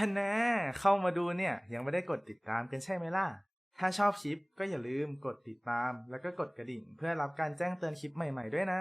ฮันแน่เข้ามาดูเนี่ย ยังไม่ได้กดติดตามกันใช่ไหมล่ะ ถ้าชอบคลิปก็อย่าลืมกดติดตาม แล้วก็กดกระดิ่ง เพื่อรับการแจ้งเตือนคลิปใหม่ๆด้วยนะ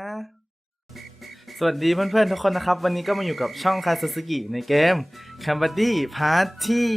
สวัสดีเพื่อนๆทุกคนนะครับ วันนี้ก็มาอยู่กับช่องคาซูซูกิในเกม c a m b a d y พาร์ทที่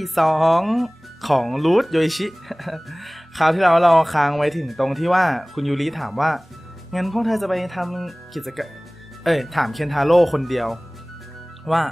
2 ของรูทโยชิ คราวที่แล้วเราค้างไว้ถึงตรงที่ว่าคุณยูริถามว่า งั้นพวกเธอจะไปทำกิจกรรม เอ้ยถามเคนทาโร่คนเดียว ว่า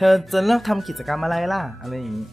เธอจะเลือกทำกิจกรรมอะไรล่ะ อะไรอย่างนี้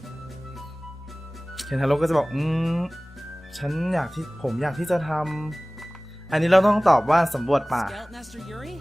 เคนทาโร่ก็จะบอก อืม ฉันอยากที่ผมอยากที่จะทำ อันนี้เราต้องตอบว่าสำรวจป่า Scoutmaster Yuri?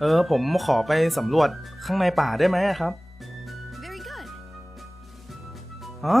เออ ผมขอไปสำรวจข้างในป่าได้ไหมอะครับ Very good. อ๋อ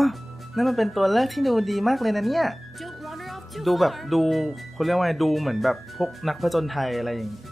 นั่นมันเป็นตัวเลือกที่ดูดีมากเลยนะเนี่ย Don't wander off too ดูแบบ far. ดูเขาเรียกว่าไงดูเหมือนแบบพวกนักผจญภัยอะไรอย่างนี้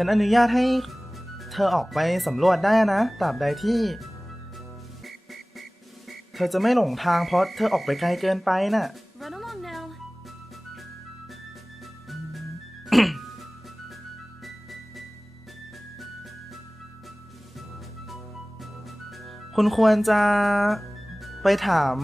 ฉันอนุญาตให้เธอออกไปสำรวจได้นะตราบใดที่ เธอจะไม่หลงทางเพราะเธอออกไปไกลเกินไปน่ะ Run along now. คุณควรจะไปถาม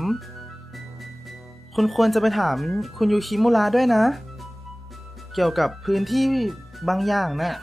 คุณควรจะไปถามคุณยูคิมุระด้วยนะ เกี่ยวกับพื้นที่บางอย่างนะ่ะ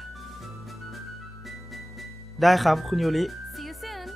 ได้ครับคุณยูริ See you soon.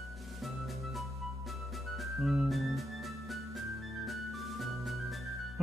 อืม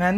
งั้น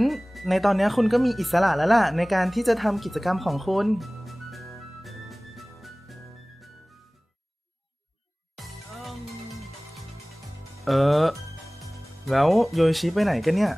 ในตอนนี้คุณก็มีอิสระแล้วล่ะ ในการที่จะทำกิจกรรมของคุณ Um, เออ แล้วโยชิไปไหนกันเนี่ย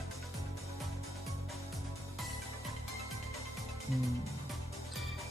อืม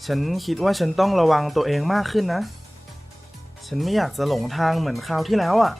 ฉันคิดว่าฉันต้องระวังตัวเองมากขึ้นนะ ฉันไม่อยากจะหลงทางเหมือนคราวที่แล้วอะ่ะ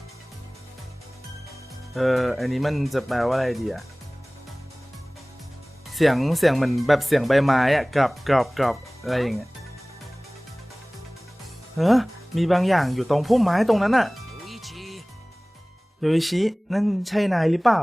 เออ อันนี้มันจะแปลว่าอะไรดีอะเสียงเสียงเหมือนแบบเสียงใบไม้อะกรับกรับกรับอะไรอย่างเงี้ย เฮ้อมีบางอย่างอยู่ตรงพุ่มไม้ตรงนั้นอะ Luigi. โยชิ นั่นใช่นายหรือเปล่า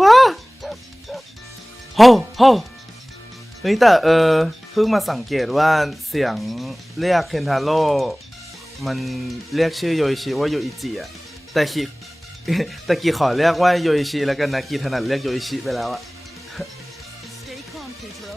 ว้าโฮโฮ เฮ้ยแต่เออเพิ่งมาสังเกตว่าเสียงเรียกเคนทาโร่มันเรียกชื่อโยชิว่าโยอิจิอะแต่คีแต่กีขอเรียกว่าโยอิชิแล้วกันนะกีถนัดเรียกโยอิชิไปแล้วอะ Stay calm, Pedro.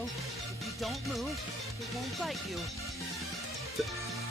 If you don't move, it won't bite you.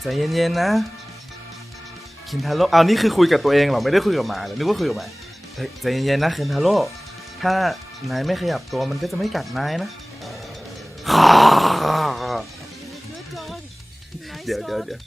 ใจเย็นๆนะคินทาโร่เอานี่คือคุยกับตัวเองเหรอไม่ได้คุยกับหมาเหรอนึกว่าคุยกับหมาเฮ้ยใจเย็นๆนะคินทาโร่ถ้านายไม่ขยับตัวมันก็จะไม่กัดนายนะ Good dog. Nice เดี๋ยวเดี๋ยวเดี๋ยว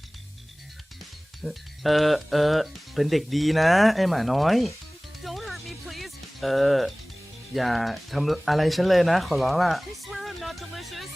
เออเออเป็นเด็กดีนะ ไอหมาน้อย Don't hurt me, please. เออ อย่าทำอะไรฉันเลยนะ ขอร้องล่ะ I swear I'm not delicious.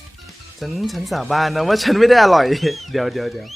ฉันฉันสาบานนะว่าฉันไม่ได้อร่อย เดี๋ยวเดี๋ยวเดี๋ยว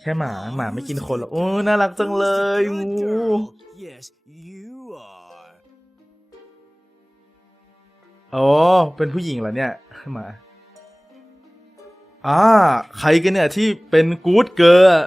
แค่หมาหมาไม่กินคนหรอกโอ้น่ารักจังเลยงู Yes, you โอ้เป็นผู้หญิงเหรอเนี่ยหมาอ่าใครกันเนี่ยที่เป็นกู๊ดเกอร์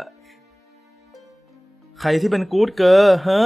ใครที่เป็นกู๊ดเกอร์ฮะ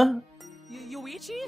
Y- Yuichi?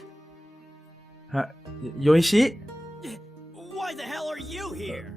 ฮะโยชิ Why the hell are you here?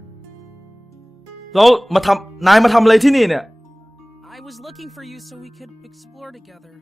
แล้วมาทำนายมาทำอะไรที่นี่เนี่ย I was looking for you so we could explore together.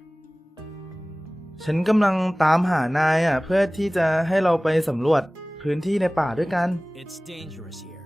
ฉันกำลังตามหานายอะ เพื่อที่จะให้เราไปสำรวจ พื้นที่ในป่าด้วยกัน It's dangerous here.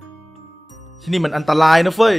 ที่นี่มันอันตรายนะเฟ้ย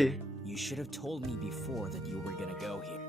You should have told me before that you were gonna go here.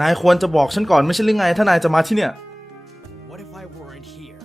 นายควรจะบอกฉันก่อนไม่ใช่หรือไง ถ้านายจะมาที่เนี่ย What if I weren't here?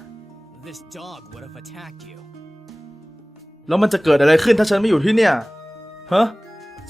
This dog would have attacked you. แล้วมันจะเกิดอะไรขึ้นถ้าฉันไม่อยู่ที่เนี่ยฮะ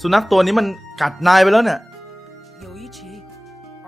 สุนัขตัวนี้มันกัดนายไปแล้วเนี่ย Yoichi,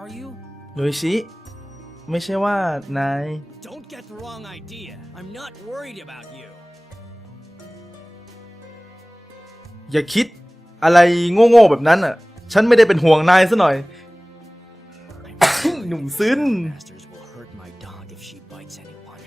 are you? โยชิไม่ใช่ว่านาย Don't get the wrong idea. I'm not worried about you. อย่าคิดอะไรโง่ๆแบบนั้นอะ ฉันไม่ได้เป็นห่วงนายซะหน่อย หนุ่มซึ้น Masters will hurt my dog if she bites anyone.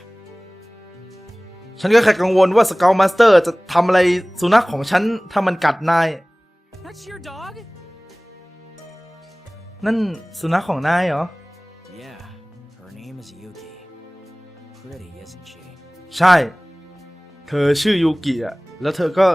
ฉันก็แค่กังวลว่าสเกลมาสเตอร์จะทำอะไรสุนัขของฉันถ้ามันกัดนาย That's your dog? นั่นสุนัขของนายเหรอ Yeah, her name is Yuki. Pretty, isn't she? ใช่เเธอชื่อยูกิอะ แล้วเธอก็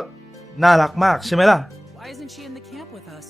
น่ารักมากใช่ไหมล่ะ Why isn't she in the camp with us?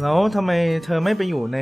แล้วทำไมเธอไม่ไปอยู่ใน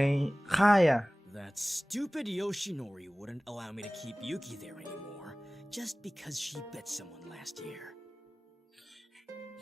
ค่ายอะ That stupid Yoshinori wouldn't allow me to keep Yuki there anymore, just because she bit someone last year.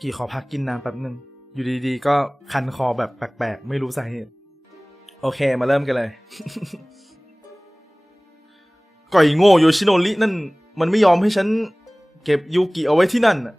กี่ขอพักกินน้ำแป๊บหนึ่ง อยู่ดีๆ ก็คันคอแบบแปลกๆ ไม่รู้สาเหตุ โอเค มาเริ่มกันเลย ก่อยโง่โยชิโนรินั่น มันไม่ยอมให้ฉัน เก็บยูกิเอาไว้ที่นั่นน่ะ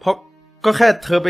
เพราะก็แค่เธอไป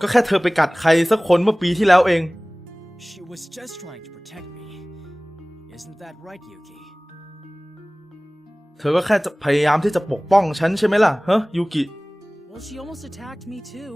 ก็แค่เธอไปกัดใครสักคนเมื่อปีที่แล้วเอง She was just trying to protect me. Isn't that right, Yuki? เธอก็แค่จะพยายามที่จะปกป้องฉันใช่ไหมล่ะฮะยูกิ Well, she almost attacked me too.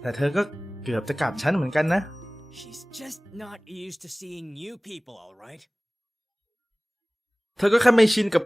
แต่เธอก็เกือบจะกัดฉันเหมือนกันนะ She's just not used to seeing new people, alright? เธอก็แค่ไม่ชินกับ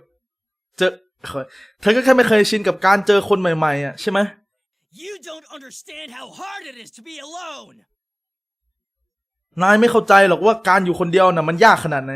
เจอเธอก็แค่ไม่เคยชินกับการเจอคนใหม่ๆอะใช่ไหม You don't understand how hard it is to be alone! นายไม่เข้าใจหรอกว่าการอยู่คนเดียวน่ะมันยากขนาดไหน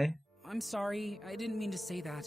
I'm sorry, I didn't mean to say that.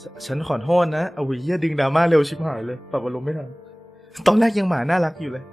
ฉฉันขอโทษนะเอาวิเหี้ยดึงดราม่าเร็วชิบหายเลยปรับอารมณ์ไม่ทัน ตอนแรกยังหมาน่ารักอยู่เลย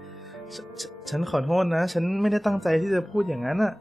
ฉ ฉฉันขอโทษนะ ฉันไม่ได้ตั้งใจที่จะพูดอย่างนั้นอะ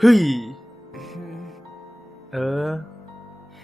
เฮ้ย เออ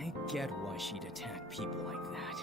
I get why she'd attack people like that.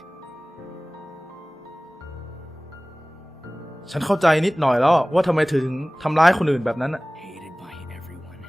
ฉันเข้าใจนิดหน่อยแล้วว่าทำไมถึงทำร้ายคนอื่นแบบนั้นอะ Hated by everyone.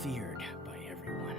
Feared by everyone.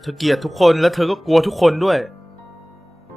เธอเกลียดทุกคนแล้วเธอก็กลัวทุกคนด้วย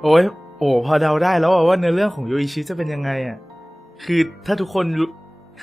โอ้ย โอ้พอเดาได้แล้วอะว่าเนื้อเรื่องของโยอิชิจะเป็นยังไงอะ คือถ้าทุกคนรู้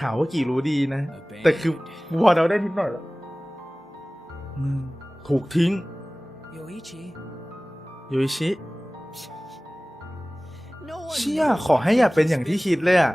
หาว่ากี่รู้ดีนะ แต่คือ Abandoned. พอเดาได้นิดหน่อยแล้วอืมถูกทิ้ง Yoichi, โยอิชิ No one เชี่ย knows ขอให้อย่าเป็นอย่างที่คิดเลยอะ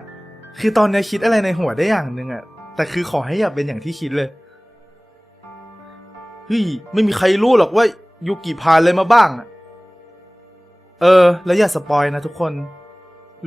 คือตอนเนี้ยคิดอะไรในหัวได้อย่างหนึ่งอะ แต่คือขอให้อย่าเป็นอย่างที่คิดเลยเฮ้ยไม่มีใครรู้หรอกว่ายูกิผ่านอะไรมาบ้างอะ เออ แล้วอย่าสปอยนะทุกคน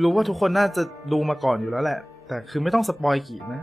รู้ว่าทุกคนน่าจะดูมาก่อนอยู่แล้วแหละ แต่คือไม่ต้องสปอยกี่นะ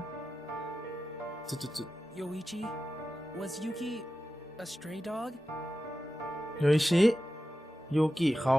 จุด Yoichi, was Yuki a stray dog? ๆโยอิชิยูกิเขา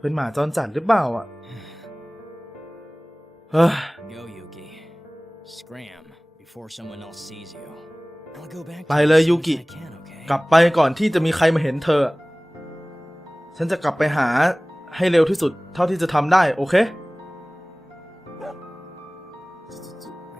เป็นหมาจรจัดหรือเปล่าอะเฮ้ย Go, Yuki. Scram before someone else sees you. I'll go back ไป to เลย as soon ยู as กิ I can, okay? กลับไปก่อนที่จะมีใครมาเห็นเธอ ฉันจะกลับไปหา ให้เร็วที่สุดเท่าที่จะทำได้ โอเค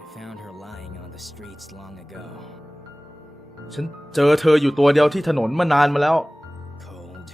I found her lying on the streets long ago. ฉันเจอเธออยู่ตัวเดียวที่ถนนมานานมาแล้ว Cold,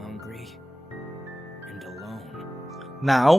hungry, and alone. หนาว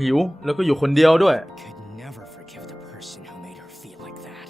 หิว แล้วก็อยู่คนเดียวด้วย Could never forgive the person who made her feel like that.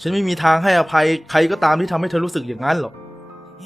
ฉันไม่มีทางให้อภัยใครก็ตามที่ทำให้เธอรู้สึกอย่างนั้นหรอก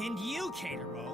And you, Keitaro,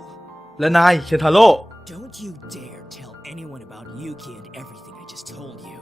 และนายเคนทาโร่ don't you dare tell anyone about Yuki and everything I just told you.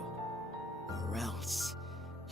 Or else,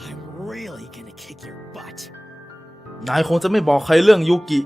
I'm really gonna kick your butt. นายคงจะไม่บอกใครเรื่องยูกิ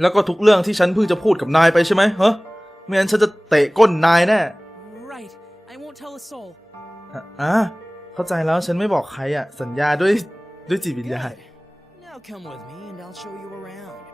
แล้วก็ทุกเรื่องที่ฉันเพิ่งจะพูดกับนายไปใช่ไหมฮะไม่งั้นฉันจะเตะก้นนายแน่ Right, I won't tell a soul. อะอะเข้าใจแล้วฉันไม่บอกใครอะ สัญญาด้วยด้วยจิตวิญญาณ Good. Now come with me and I'll show you around.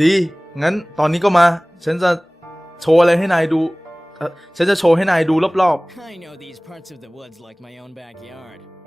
ดี งั้นตอนนี้ก็มา ฉันจะโชว์อะไรให้นายดูเอ่อฉันจะโชว์ให้นายดูรอบ I know these parts of the woods like my own backyard. ๆ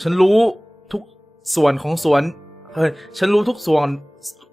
ฉันรู้ทุกส่วนของสวน เฮ้ย ฉันรู้ทุกส่วน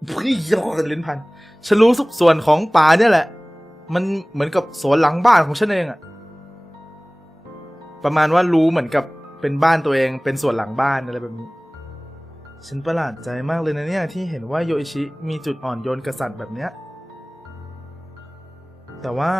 พี่ยอดลิ้นพัน ฉันรู้ทุกส่วนของป่าเนี่ยแหละ มันเหมือนกับสวนหลังบ้านของฉันเองอะ ประมาณว่ารู้เหมือนกับเป็นบ้านตัวเอง เป็นส่วนหลังบ้านอะไรแบบนี้ ฉันประหลาดใจมากเลยนะเนี่ยที่เห็นว่าโยอิชิมีจุดอ่อนโยนกษัตริย์แบบเนี้ย แต่ว่า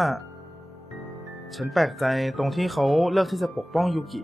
ฉันแปลกใจตรงที่เขาเลือกที่จะปกป้องยูกิ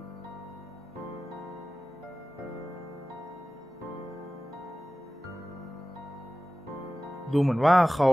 ดูเหมือนว่าเขา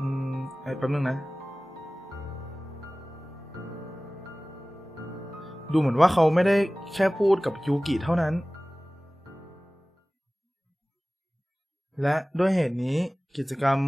อืมไอ้แป๊บนึงนะ ดูเหมือนว่าเขาไม่ได้แค่พูดกับยูกิเท่านั้น และด้วยเหตุนี้กิจกรรม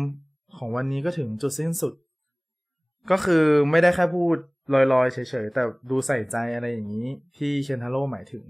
ของวันนี้ก็ถึงจุดสิ้นสุด ก็คือไม่ได้แค่พูดลอยๆเฉยๆ แต่ดูใส่ใจอะไรอย่างนี้ที่เคนทาโร่หมายถึง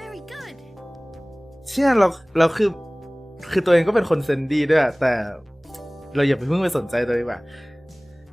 Very good. เชื่อเราเราคือคือตัวเองก็เป็นคนเซนดี้ด้วยอะแต่เราอย่าไปเพิ่งไปสนใจตัวเองว่ะ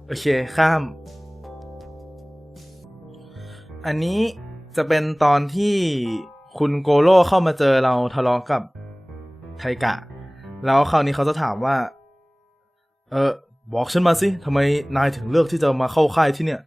โอเคข้าม อันนี้จะเป็นตอนที่ คุณโกโร่เข้ามาเจอเราทะเลาะกับไทกะ แล้วคราวนี้เขาจะถามว่า เออบอกฉันมาสิทำไมนายถึงเลือกที่จะมาเข้าค่ายที่เนี่ย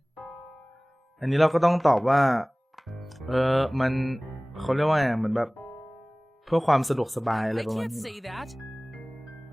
อันนี้เราก็ต้องตอบว่า เออมันเขาเรียกว่าไงเหมือนแบบ เพื่อความสะดวกสบายอะไร I ประมาณ can't นี้ say that.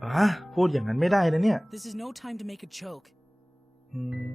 อะพูดอย่างนั้นไม่ได้นะเนี่ย This is no time to make a joke. อืม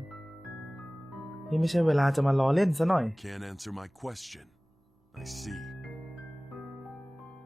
นี่ไม่ใช่เวลาจะมาล้อเล่นซะหน่อย Can't answer my question. I see.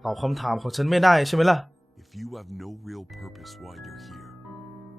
ตอบคำถามของฉันไม่ได้ใช่ไหมล่ะ If you have no real purpose why you're here,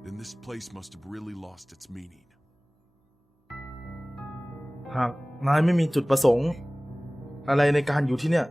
then this place must have really lost its meaning. หากนายไม่มีจุดประสงค์ อะไรในการอยู่ที่เนี่ย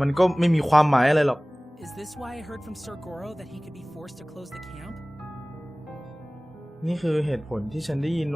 มันก็ไม่มีความหมายอะไรหรอก Is this why I heard from Sir Goro that he could be forced to close the camp? นี่คือเหตุผลที่ฉันได้ยิน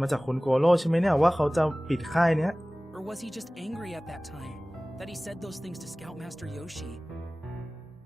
มาจากคุณโกโร่ใช่ไหมเนี่ยว่าเขาจะปิดค่ายเนี้ย Or was he just angry at that time that he said those things to Scoutmaster Yoshi?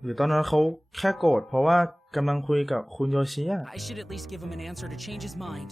หรือตอนนั้นเขาแค่โกรธเพราะว่ากำลังคุยกับคุณโยชิอะ I should at least give him an answer to change his mind.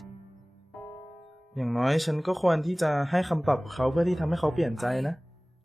อย่างน้อยฉันก็ควรที่จะให้คำตอบกับเขาเพื่อที่ทำให้เขาเปลี่ยนใจนะ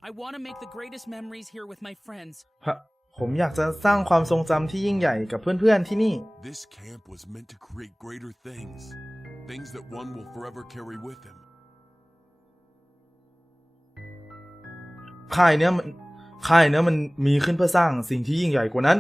I want to make the greatest memories here with my friends. พะผมอยากจะสร้างความทรงจำที่ยิ่งใหญ่กับเพื่อนๆที่นี่ This camp was meant to create greater things. Things that one will forever carry with him. ค่ายเนี้ยมันค่ายเนี้ยมันมีขึ้นเพื่อสร้างสิ่งที่ยิ่งใหญ่กว่านั้น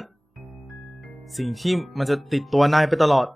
สิ่งที่มันจะติดตัวนายไปตลอด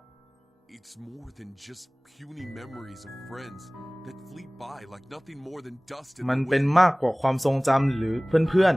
It's more than just puny memories of friends that fleet by like nothing more than dust in มัน the เป็น wind. มากกว่าความทรงจำหรือเพื่อน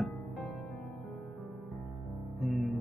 ๆอืม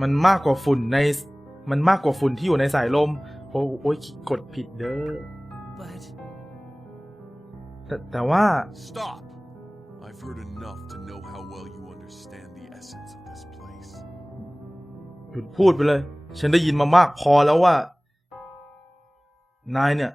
มันมากกว่าฝุ่นในมันมากกว่าฝุ่นที่อยู่ในสายลม โอ้โอ้ยกดผิดเด้อ But แต่แต่ว่า Stop! I've heard enough to know how well you understand the essence of this place. หยุดพูดไปเลย ฉันได้ยินมามากพอแล้วว่า นายเนี่ย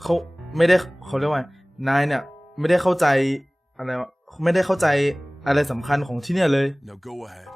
เขาไม่ได้เขาเรียกว่านายเนี่ย ไม่ได้เข้าใจอะไรวะไม่ได้เข้าใจอะไรสำคัญของที่เนี่ยเลย Now go ahead.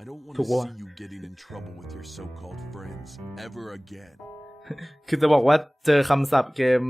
I don't want to ถูกปะวะ see you getting in trouble with your so-called friends ever again. คือจะบอกว่าเจอคำศัพท์เกม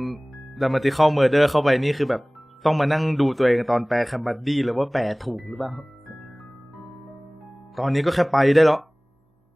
Dramatical Murder เข้าไปนี่คือแบบต้องมานั่งดูตัวเองตอนแปลคัมบัดดี้เลยว่าแปลถูกหรือเปล่า ตอนนี้ก็แค่ไปได้แล้ว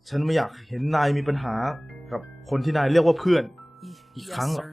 ฉันไม่อยากเห็นนายมีปัญหากับคนที่นายเรียกว่าเพื่อน y- Ich yes, kann- sir.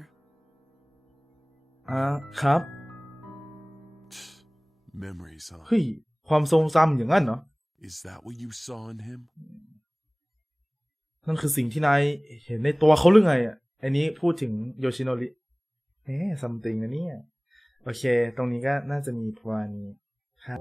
อ่าครับ Memories, huh? เฮ้ยความทรงจำอย่างนั้นเหรอ Is that what you saw in him? นั่นคือสิ่งที่นายเห็นในตัวเขาหรือไงอะ อันนี้พูดถึงโยชิโนริ เอ๊ซัมติงนะเนี่ย โอเค ตรงนี้ก็น่าจะมีประมาณนี้ครับ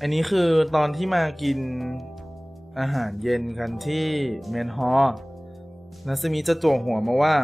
อันนี้คือตอนที่มากินอาหารเย็นกันที่เมนฮอลนัสมิจะจวงหัวมาว่า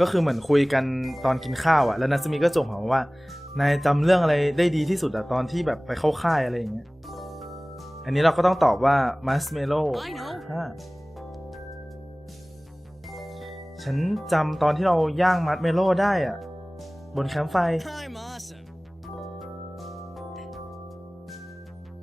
ก็คือเหมือนคุยกันตอนกินข้าวอะแล้วนัสมิก็จวงหัวมาว่า นายจำเรื่องอะไรได้ดีที่สุดอะตอนที่แบบไปเข้าค่ายอะไรอย่างเงี้ย อันนี้เราก็ต้องตอบว่ามัสเมโล I know. ฮะ ฉันจำตอนที่เราย่างมัดเมโลได้อะบนแคมป์ไฟ I'm awesome.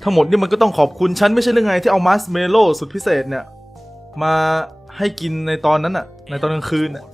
ทั้งหมดนี่มันก็ต้องขอบคุณฉันไม่ใช่เรื่องไงที่เอามัสเมโลสุดพิเศษเนี่ย มาให้กินในตอนนั้นอะในตอนกลางคืนอะ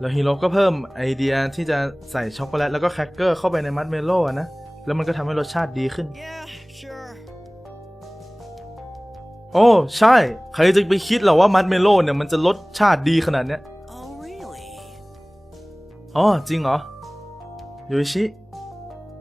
แล้วฮีโร่ก็เพิ่มไอเดียที่จะใส่ช็อกโกแลตแล้วก็แครกเกอร์เข้าไปในมัดเมโลอะนะ แล้วมันก็ทำให้รสชาติดีขึ้น Yeah, โอ้ใช่ ใครจะไปคิดหรอว่ามัดเมโลเนี่ยมันจะรสชาติดีขนาดเนี้ย Oh, really? อ๋อจริงเหรอโยชิ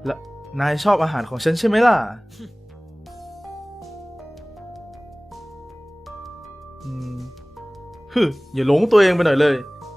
และนายชอบอาหารของฉันใช่ไหมล่ะอืมฮึอย่าหลงตัวเองไปหน่อยเลย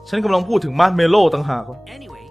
ฉันกำลังพูดถึงมาร์เมโลต่างหากวะ Anyway,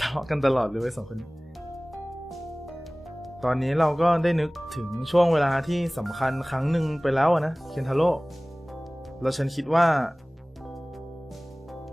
ทะเลาะกันตลอดเลยเว้ยสองคนนี้ ตอนนี้เราก็ได้นึกถึงช่วงเวลาที่สำคัญครั้งหนึ่งไปแล้วนะเคนทาโร่แล้วฉันคิดว่า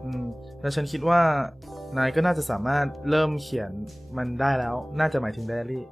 อืม แล้วฉันคิดว่านายก็น่าจะสามารถเริ่มเขียนมันได้แล้ว น่าจะหมายถึงไดอารี่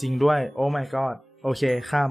จริงด้วย โอ้ my god โอเค ข้าม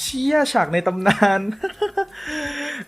เชี่ยฉากในตำนาน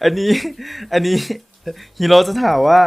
อันนี้ อันนี้ ฮีโร่จะถามว่า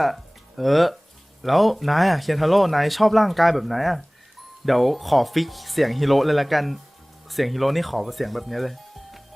เออ แล้วนายอะเคียนทาโร่นายชอบร่างกายแบบไหนอะเดี๋ยวขอฟิกเสียงฮีโร่เลยละกันเสียงฮีโร่นี่ขอเสียงแบบนี้เลย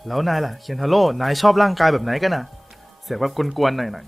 แล้วนายล่ะเคียนทาโร่นายชอบร่างกายแบบไหนกันอะเสียงแบบกวนๆหน่อย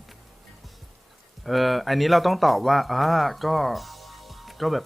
ๆเอออันนี้เราต้องตอบว่าอ่าก็ก็แบบ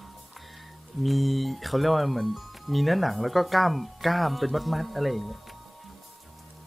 มีเขาเรียกว่าเหมือนมีเนื้อหนังแล้วก็กล้ามกล้ามเป็นมัดๆอะไรอย่างเงี้ย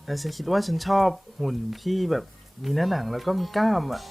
แต่ฉันคิดว่าฉันชอบหุ่นที่แบบมีเนื้อหนังแล้วก็มีกล้ามอะ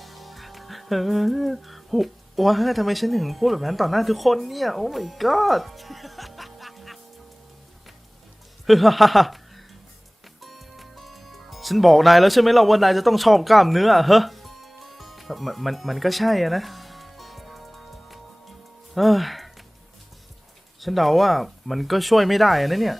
หุ ว้าทำไมฉันถึงพูดแบบนั้นต่อหน้าทุกคนเนี่ย โอ้ my god ฉันบอกนายแล้วใช่ไหมล่ะว่านายจะต้องชอบกล้ามเนื้อเฮ้อมันมันมันก็ใช่อะนะเอ้ยฉันเดาว่ามันก็ช่วยไม่ได้อะนะเนี่ย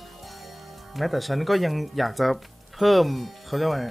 แม้แต่ฉันก็ยังอยากจะเพิ่มเขาเรียกว่าไง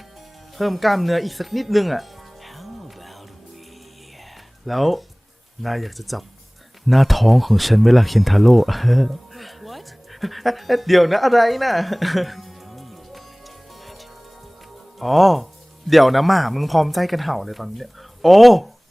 เพิ่มกล้ามเนื้ออีกสักนิดนึงอะ How about we? แล้ว นายอยากจะจับหน้าท้องของฉันไหมล่ะเคนทาโร่ What? เดี๋ยวนะอะไรนะ อ๋อ เดี๋ยวนะหมา มึงพร้อมใจกันเห่าเลยตอนนี้เนี่ย โอ้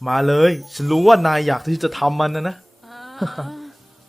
มาเลย ฉันรู้ว่านายอยากที่จะทำมันนะนะ Uh,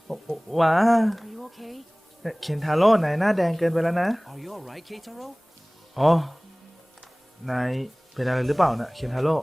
โอ้โอ้ว้า are you okay? เคนทาโร่ นายหน้าแดงเกินไปแล้วนะ Are you alright, Keitaro? อ๋อ นายเป็นอะไรหรือเปล่านะเคนทาโร่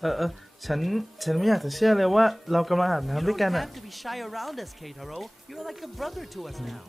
เออเออ ฉัน ฉันไม่อยากจะเชื่อเลยว่าเรากำลังอาบ You น้ำด้วย don't กันอะ have to be shy around us, Keitaro. You're like a brother to us now.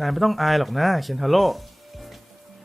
นายไม่ต้องอายหรอกนะเคนทาโร่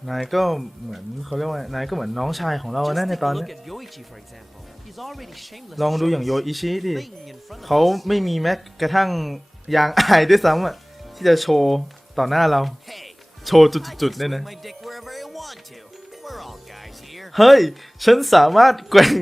นายก็เหมือนเขาเรียกว่า นายก็เหมือนน้องชายของเรา Just นะใน take ต a อน look เนี้ย at Yoichi, for example. He's already shameless. ลอง to ดู show อย่าง us โยอิชิดิ thing in front of เขา us. ไม่มีแม้กระทั่งยางอายด้วยซ้ำอะ ที่จะโชว์ต่อหน้าเรา Hey, โชว์ I จุด can ๆด้วยนะ swing my dick wherever I want to. We're all guys here. เฮ้ย ฉันสามารถแกว่ง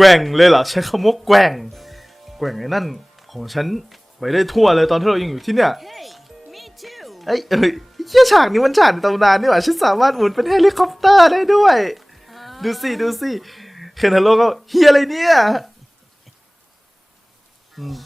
แกว่งเลยเหรอใช้คำว่าแกว่ง แกว่งไอ้นั่นของฉันไปได้ทั่วเลยตอนที่เรายังอยู่ที่เนี่ย Hey, me too. เอ้ยเอ้ยเชี่ยฉากนี้มันฉากในตำนานนี่หว่าฉันสามารถหมุนเป็นเฮลิคอปเตอร์ได้ด้วย ดูสิดูสิเคนทาโร่ก็เฮียอะไรเนี่ยอืม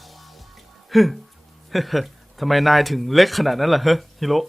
ทำไมนายถึงเล็กขนาดนั้นล่ะเฮ้ฮิโร่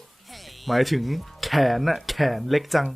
หมายถึงแขนน่ะแขนเล็กจัง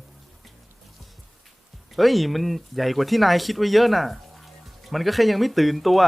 เฮ้ย มันใหญ่กว่าที่นายคิดไว้เยอะน่ะ มันก็แค่ยังไม่ตื่นตัว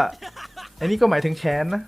อันนี้ก็หมายถึงแขนนะ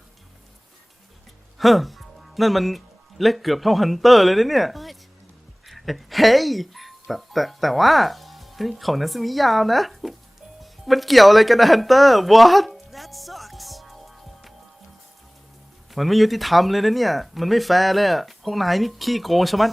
เฮ้อนั่นมันเล็กเกือบเท่าฮันเตอร์เลยนะเนี่ย เฮ้ย แต่แต่แต่ว่าของนั้นสมิยาวนะ มันเกี่ยวอะไรกันนะฮันเตอร์ what มันไม่ยุติธรรมเลยนะเนี่ย มันไม่แฟร์เลยพวกนายนี่ขี้โกงใช่ไหม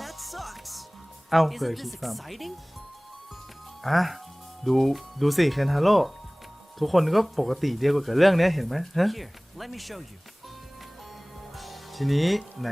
เอ้าเผื่อคิด this ตามอะดูดูสิเคนทาโร่ ทุกคนก็ปกติเดียวกับเรื่องเนี้ยเห็นไหมฮะ Here, let me show you. ทีนี้ไหน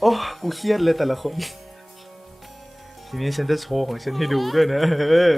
โอ้กูเครียดเลยแต่ละคน ทีนี้ฉันจะโชว์ของฉันให้ดูด้วยนะเออ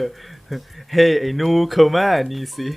เฮ้ยไอ้นูเข้ามานี่สิ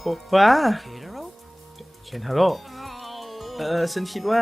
โอ้ว้า Keitaro? เคนทาโร่เออฉันคิดว่า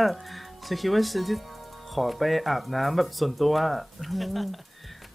ฉันคิดว่าฉันที่ขอไปอาบน้ำแบบส่วนตัว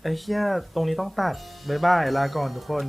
ไอ้เหี้ยตรงนี้ต้องตัดบายบายลาก่อนทุกคน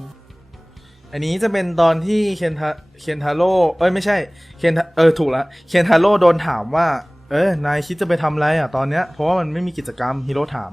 อันนี้จะเป็นตอนที่เคนทาเคนทาโร่เอ้ยไม่ใช่เคนทาเออถูกละเคนทาโร่โดนถามว่า เออนายคิดจะไปทำอะไรอะตอนเนี้ยเพราะว่ามันไม่มีกิจกรรมฮีโร่ถาม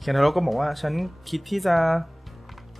เคนทาโร่ก็บอกว่าฉันคิดที่จะ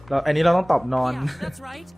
เราอันนี้เราต้องตอบนอน Yeah, that's right.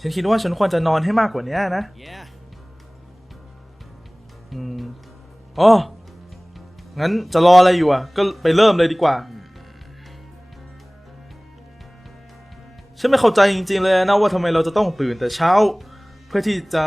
ฉันคิดว่าฉันควรจะนอนให้มากกว่านี้นะ Yeah. อืมอ๋องั้นจะรออะไรอยู่อะ ก็ไปเริ่มเลยดีกว่า ฉันไม่เข้าใจจริงๆเลยนะว่าทำไมเราจะต้องตื่นแต่เช้า เพื่อที่จะ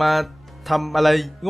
มาทำอะไร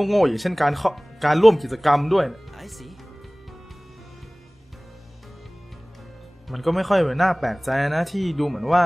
โง่ๆอย่างเช่นการเข้าการร่วมกิจกรรมด้วยเนี่ย I see. มันก็ไม่ค่อยเหมือนน่าแปลกใจนะที่ดูเหมือนว่า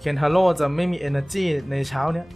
เคนทาโร่จะไม่มี energy ในเช้าเนี้ย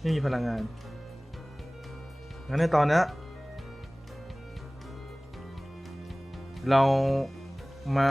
ไม่มีพลังงาน งั้นในตอนเนี้ยเรามา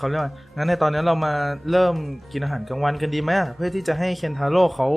เขาเรียกว่างั้นในตอนนี้เรามาเริ่มกินอาหารกลางวันกันดีไหมอะเพื่อที่จะให้เคนทาโร่เขา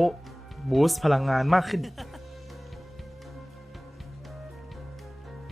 บูสต์พลังงานมากขึ้น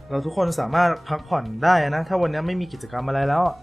เราทุกคนสามารถพักผ่อนได้นะ ถ้าวันนี้ไม่มีกิจกรรมอะไรแล้วอะ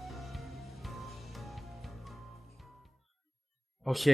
โอเค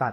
ตัด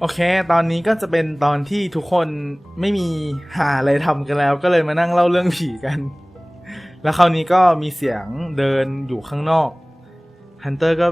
โอเค ตอนนี้ก็จะเป็นตอนที่ทุกคนไม่มีหาอะไรทำกันแล้ว ก็เลยมานั่งเล่าเรื่องผีกัน แล้วคราวนี้ก็มีเสียงเดินอยู่ข้างนอกฮันเตอร์ก็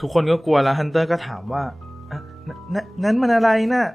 ทุกคนก็กลัวแล้วฮันเตอร์ก็ถามว่าอะนนนั้นมันอะไรนะ่ะ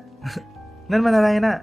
นั่นมันอะไรนะ่ะ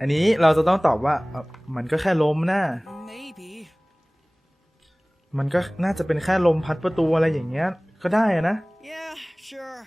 อันนี้เราจะต้องตอบว่าเอ่อมันก็แค่ลมนะ Maybe. มันก็น่าจะเป็นแค่ลมพัดประตูอะไรอย่างเงี้ย ก็ได้อะนะ Yeah, sure.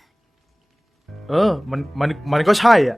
เออ มันมันมันก็ใช่อะ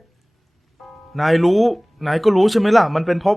นายรู้ นายก็รู้ใช่ไหมล่ะ มันเป็นเพราะ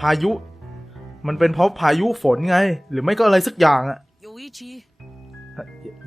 พายุ มันเป็นเพราะพายุฝนไง หรือไม่ก็อะไรสักอย่างอะ Yoichi,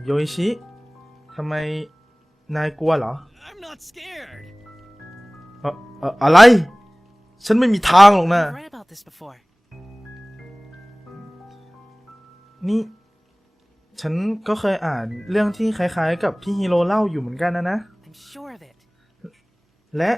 โยอิชิทำไมนายกลัวเหรอ I'm not scared. เออเอออะไร ฉันไม่มีทางหรอกนะ I've read about this before. นี่ ฉันก็เคยอ่านเรื่องที่คล้ายๆ กับที่ฮีโร่เล่าอยู่เหมือนกันนะนะ I'm sure of it. และ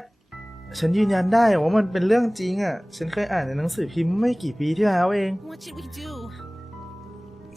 ฉันยืนยันได้ว่ามันเป็นเรื่องจริงอะ ฉันเคยอ่านในหนังสือพิมพ์ไม่กี่ปีที่แล้วเอง What should we do?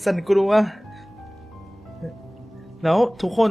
สันกลัว แล้วทุกคน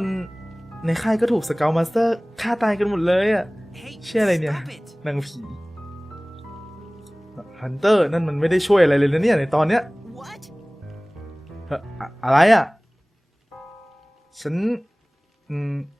ในค่ายก็ถูกสเกลมาสเตอร์ฆ่าตายกันหมดเลยอะ Hey, เชื่ออะไรเนี่ย stop it. นางผีฮันเตอร์นั่นมันไม่ได้ช่วยอะไรเลยนะเนี่ยในตอนเนี้ย What? เอ่ออะอะไรอะ ฉัน อืมอืม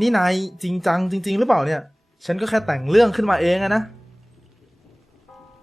นี่นายจริงจังจริง ๆ หรือเปล่าเนี่ย ฉันก็แค่แต่งเรื่องขึ้นมาเองอะนะ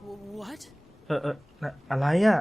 W- What? เออเออนะอะไรอะ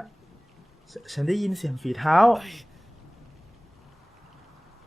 ฉฉันได้ยินเสียงฝีเท้า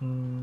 อืม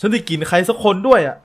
ฉันได้กลินใครสักคนด้วยอะ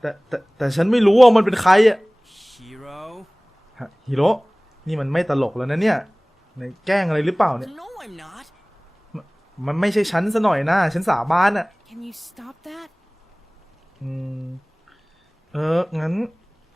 แต่แต่แต่ฉันไม่รู้ว่ามันเป็นใครอะ Hero? ฮะฮิโร่นี่มันไม่ตลกแล้วนะเนี่ยในแกล้งอะไรหรือเปล่าเนี่ย No, I'm not. มันไม่ใช่ฉันซะหน่อยนะ ฉันสาบานอะ Can you stop that? อืม เออ งั้น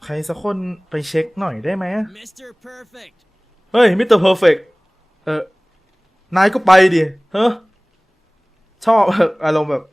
ใครสักคนไปเช็คหน่อยได้ไหมอะ Mr. Perfect. เฮ้ย มิสเตอร์เพอร์เฟกเออ นายก็ไปดิ เฮ้อชอบ อารมณ์แบบ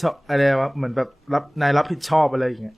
ชอบอะไรวะ เหมือนแบบรับ นายรับผิดชอบอะไรอย่างเงี้ย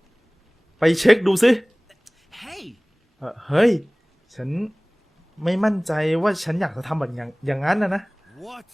ไปเช็คดูสิ Hey, เออเฮ้ย ฉันไม่มั่นใจว่าฉันอยากจะทำแบบอย่างอย่างนั้นนะนะ What?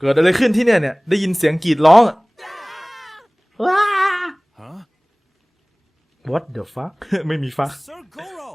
เกิดอะไรขึ้นที่เนี่ยเนี่ย ได้ยินเสียงกรีดร้องอะ ว้า Huh? What the fuck ไม่มีฟัก Sir Goro.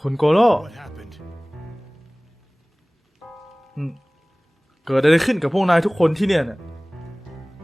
คุณโกโร่ What happened? อืมเกิดอะไรขึ้นกับพวกนายทุกคนที่เนี่ยเนี่ย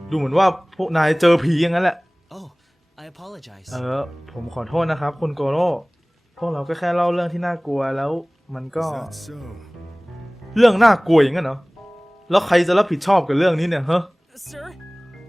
ดูเหมือนว่าพวกนายเจอผีอย่างนั้นแหละ Oh, I apologize. เออ ผมขอโทษนะครับ คุณโกโร่พวกเราก็แค่เล่าเรื่องที่น่ากลัวแล้วมันก็ Is that so? เรื่องน่ากลัวอย่างนั้นเหรอแล้วใครจะรับผิดชอบกับเรื่องนี้เนี่ยเฮ้ Sir?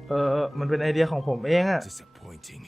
เออเออมันเป็นไอเดียของผมเองอะ Disappointing.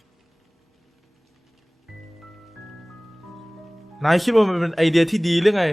นายคิดว่ามันเป็นไอเดียที่ดีหรือไง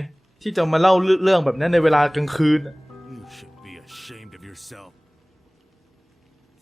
ที่จะมาเล่าเรื่องแบบนั้นในเวลากลางคืนน่ะ You should be ashamed of yourself.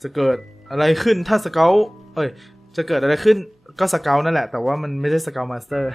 จะเกิดอะไรขึ้นถ้าสเกลเอ้ย จะเกิดอะไรขึ้นก็สเกลนั่นแหละ แต่ว่ามันไม่ใช่สเกลมาสเตอร์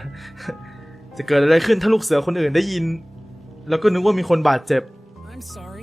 จะเกิดอะไรขึ้นถ้าลูกเสือคนอื่นได้ยิน แล้วก็นึกว่ามีคนบาดเจ็บ I'm sorry.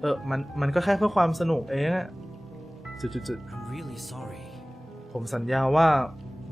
เออมันมันก็แค่เพื่อความสนุกเองอะจุดจุดจุด I'm really sorry. ผมสัญญาว่า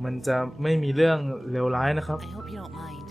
มันจะไม่มีเรื่องเลวร้ายนะครับ I hope you don't mind.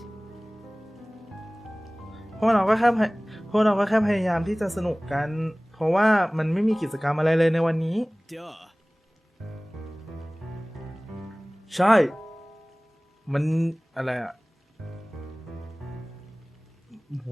เพราะเราก็แค่พยเพราะเราก็แค่พยายามที่จะสนุกกัน เพราะว่ามันไม่มีกิจกรรมอะไรเลยในวันนี้ Duh. ใช่ มันอะไรอะ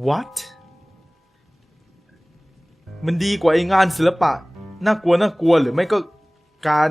what มันดีกว่าไองานศิลปะน่ากลัวน่ากลัวหรือไม่ก็การ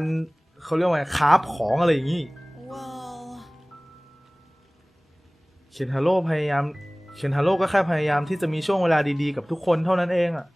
เขาเรียกว่าไงคราฟของอะไรอย่างงี้ Well, เคนทาโร่พยายามเคนทาโร่ก็แค่พยายามที่จะมีช่วงเวลาดีๆกับทุกคนเท่านั้นเองอะ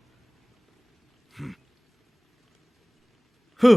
ฮึ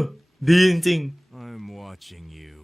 ดีจริง I'm watching you.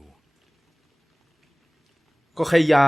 ๆก็แค่อยา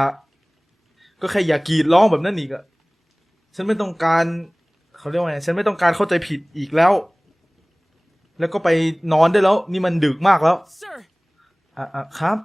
ก็แค่อย่ากรีดร้องแบบนั้นอีกอะฉันไม่ต้องการ เขาเรียกว่าไงฉันไม่ต้องการเข้าใจผิดอีกแล้ว แล้วก็ไปนอนได้แล้ว นี่มันดึกมากแล้ว sir. อะอะครับ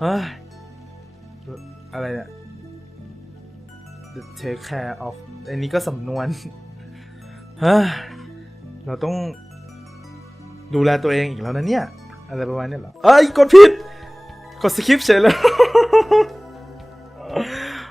เฮ้ยอะไรเนี่ย The take care of อันนี้ก็สำนวนเฮ้ยเราต้องดูแลตัวเองอีกแล้วนะเนี่ย อะไรประมาณเนี้ยเหรอ เอ้ย กดผิด กดสคิปเฉยเลย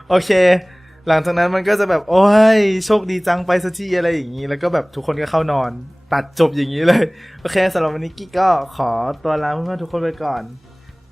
โอเค หลังจากนั้นมันก็จะแบบ โอ้ย โชคดีจังไปสักทีอะไรอย่างนี้ แล้วก็แบบทุกคนก็เข้านอน ตัดจบอย่างนี้เลย โอเคสำหรับวันนี้กิ๊กก็ขอตัวลาเพื่อนๆทุกคนไปก่อน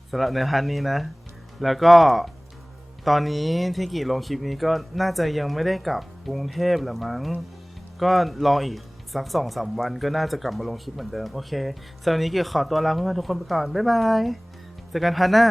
สำหรับในพาร์ทนี้นะ แล้วก็ตอนนี้ที่กี่ลงคลิปนี้ก็น่าจะยังไม่ได้กลับกรุงเทพแหละมั้ง ก็รออีกสักสองสามวันก็น่าจะกลับมาลงคลิปเหมือนเดิม โอเคสำหรับวันนี้กี่ขอตัวลาเพื่อนๆทุกคนไปก่อนบ๊ายบายเจอกันพันหน้า